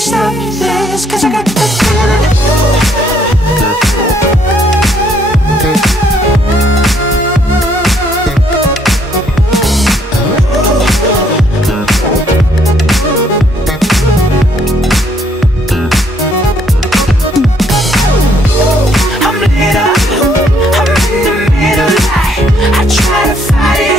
stop this, cause I got the feeling